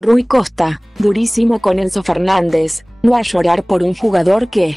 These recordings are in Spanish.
Rui Costa, durísimo con Enzo Fernández, no a llorar por un jugador que,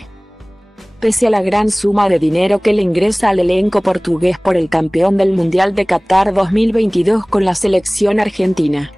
pese a la gran suma de dinero que le ingresa al elenco portugués por el campeón del Mundial de Qatar 2022 con la selección argentina.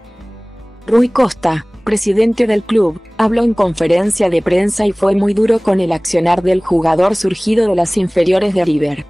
Rui Costa, presidente del club, habló en conferencia de prensa y fue muy duro con el accionar del jugador surgido de las inferiores de River.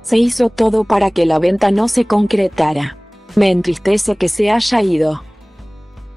Se hizo todo para que la venta no se concretara. Me entristece que se haya ido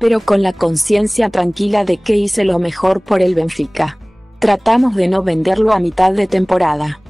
pero con la conciencia tranquila de que hice lo mejor por el Benfica. Tratamos de no venderlo a mitad de temporada.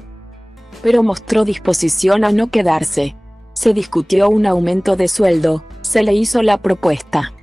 Pero mostró disposición a no quedarse. Se discutió un aumento de sueldo, se le hizo la propuesta.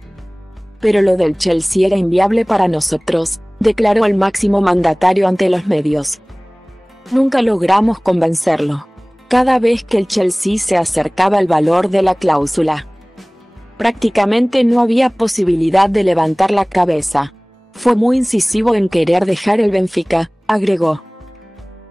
Pero lo del Chelsea era inviable para nosotros, declaró el máximo mandatario ante los medios. Nunca logramos convencerlo. Cada vez que el Chelsea se acercaba al valor de la cláusula, prácticamente no había posibilidad de levantar la cabeza. Fue muy incisivo en querer dejar el Benfica, agregó.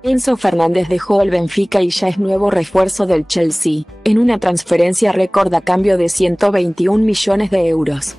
Enzo Fernández dejó el Benfica y ya es nuevo refuerzo del Chelsea, en una transferencia récord a cambio de 121 millones de euros.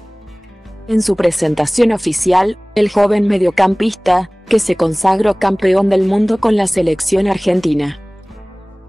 En su presentación oficial, el joven mediocampista, que se consagró campeón del mundo con la selección argentina,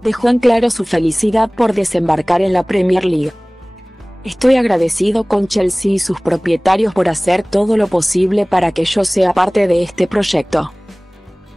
dejó en claro su felicidad por desembarcar en la Premier League. Estoy agradecido con Chelsea y sus propietarios por hacer todo lo posible para que yo sea parte de este proyecto.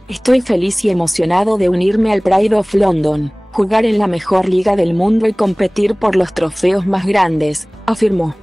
Estoy feliz y emocionado de unirme al Pride of London, jugar en la mejor liga del mundo y competir por los trofeos más grandes, afirmó.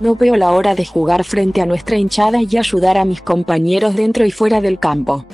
No veo la hora de jugar frente a nuestra hinchada y ayudar a mis compañeros dentro y fuera del campo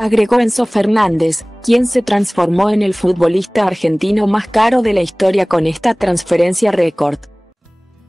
agregó Enzo Fernández, quien se transformó en el futbolista argentino más caro de la historia con esta transferencia récord.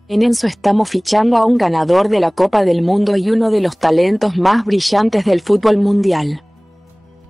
En Enzo estamos fichando a un ganador de la Copa del Mundo y uno de los talentos más brillantes del fútbol mundial.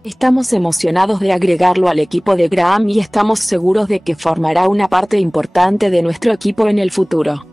Estamos emocionados de agregarlo al equipo de Graham y estamos seguros de que formará una parte importante de nuestro equipo en el futuro.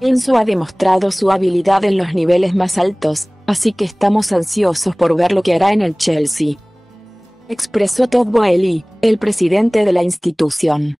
Enzo ha demostrado su habilidad en los niveles más altos, así que estamos ansiosos por ver lo que hará en el Chelsea. Expresó Todd Boehly, el presidente de la institución.